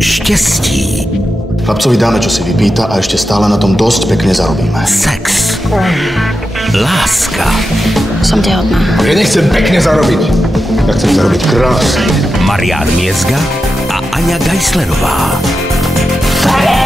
štěstí, Chlapcovi dáme, čo si vypýta a ešte stále na tom dosť pekne zarobíme. sex, láska, Som tehotná. Ja nechcem pekne zarobiť. Ja chcem zarobiť krásne. Marian Miezga a Aňa Geislerová.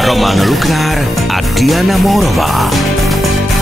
Roman Luknár a Diana Mórová.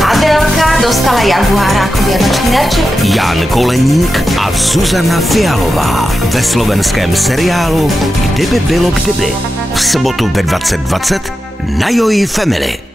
Adelka dostala Jaguára ako vianočný darček. Jan Koleník a Zuzana Fialová ve slovenském seriálu Kdyby bylo kdyby. V sobotu ve 2020 na Joji Family.